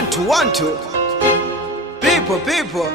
One, two, one, two. People, people.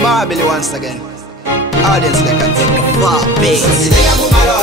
Marbily once again. Audience like a thing. Far big.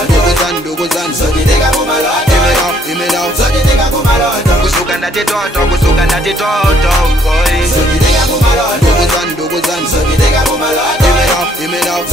Duguzan, duguzan. Give me kusuka ndati toto kusuka ndati toto boy. Duguzan, duguzan. Give me now, give me now.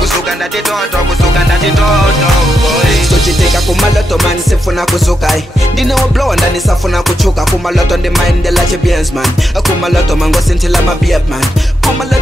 kusuka ndati toto kusuka ndati toto boy. Sochiteka kumaloto man sifuna kusuka eh. ndinewoblowa ndanisafuna kuchuka kumaloto ndimayendela chibiens man. Kumaloto mangosintila mabiep man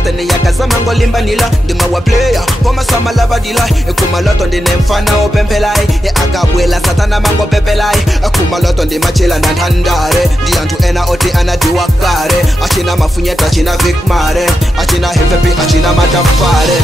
tene yakazama ngolimbanila ndimawaplaya komasamalabadila ekumaloto ndinemfana opempelayi eakabwela satana mangopepelayi akumaloto ndimachela ndanhandare ndi anthu ena oti anadiwa kale acina mafunyeto acina vikmare acina hefepi acina matafare.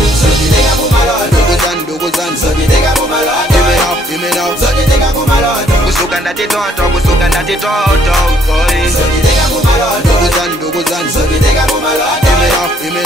Kusuka ndatitoto kusuka ndatitoto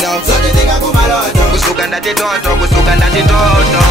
kumaloto. Sochizinga kumaloto kusuka ndatoto kusuka ndatoto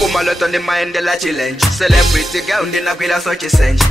kumaloto ndi mayendela challenge celebrity girl ndinakwila so chisenje.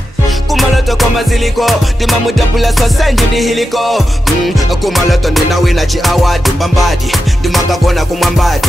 Kumaloto koma ziliko ndimamutapula sosenji ndi hiliko. Mm, kumaloto ndinawina chi awadi mbambadi. Ndimakagona kumwambadi.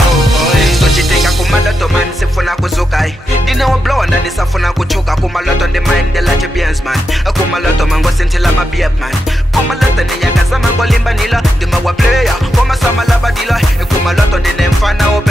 kumaloto man sifuna kusuka eh. ndinewoblowa ndanisafuna kuchuka kumaloto ndimayendela chibiens man. Kumaloto mangosintila mabiep man. Kumaloto ndiyakazama ngolimbanila ndimawaplaya komasamalabadila kumaloto ndinemfana opempelai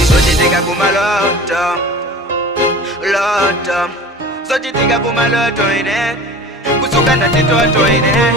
kusochitika kumalotoine kusukana titotoine.